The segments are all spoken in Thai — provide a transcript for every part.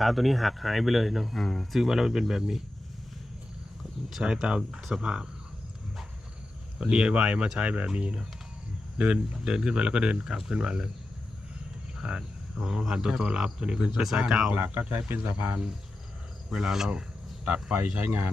ขาตัวนี้หักหายไปเลยเนาะอืมซื้อมาแล้วมันเป็นแบบนี้ ใช้ตามสภาพ DIY มาใช้แบบนี้เนาะเดินเดินขึ้นไปแล้วก็เดินกลับขึ้นมาเลย ผ่านอ๋อผ่านตัวตัวรับตัวนี้เป็นสายกาวหลักๆก็ใช้เป็นสะพาน เวลาเราตัดไฟใช้งาน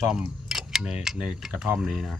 ซ่อมในในกระท่อมนี้นะ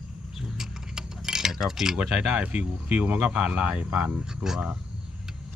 แต่ก็ฟิวก็ใช้ได้ฟิวฟิวมันก็ผ่านลายผ่านตัว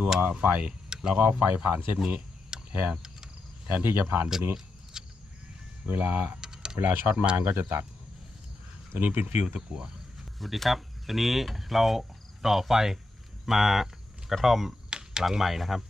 ตัวไฟ แล้วก็ไฟผ่านเส้นนี้ แทนแทนที่จะผ่านตัวนี้ เวลาเวลาช็อตมาก็จะตัด ตัวนี้เป็นฟิวตะกัวสวัสดีครับ ตัวนี้เราต่อไฟมากระท่อมหลังใหม่นะครับ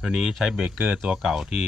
ตัวนี้ใช้เบรกเกอร์ตัวเก่าที่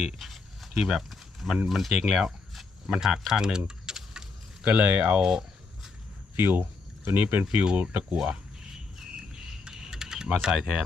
ที่แบบมันมันเจ๊งแล้ว มันหักข้างหนึ่งก็เลยเอาฟิวตัวนี้เป็นฟิวตะกัวมาใส่แทน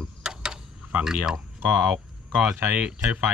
ฝั่งเดียว ก็เอา ก็ใช้ใช้ไฟ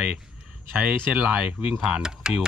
ใช้เส้นลายวิ่งผ่านฟิว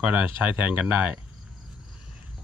ก็จะใช้แทนกันได้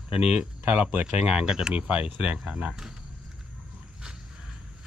ตัวนี้ถ้าเราเปิดใช้งานก็จะมีไฟแสดงฐานะ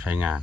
ใช้งาน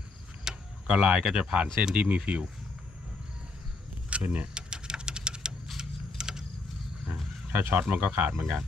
ก็ลายก็จะผ่านเส้นที่มีฟิวขึ้นเนี่ยถ้าช็อตมันก็ขาดเหมือนกัน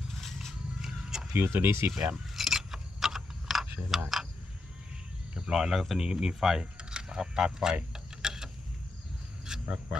ฟิวตัวนี้ 10 แอมป์ใช้ได้เรียบร้อยแล้วตัวนี้มีไฟครับปลั๊กไฟ ปลาไฟ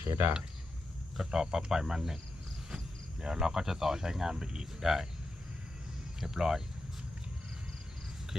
ใช้ได้ก็ต่อปลาไฟมันหนึ่งเดี๋ยวเราก็จะต่อใช้งานไปอีกได้ เรียบร้อย โอเค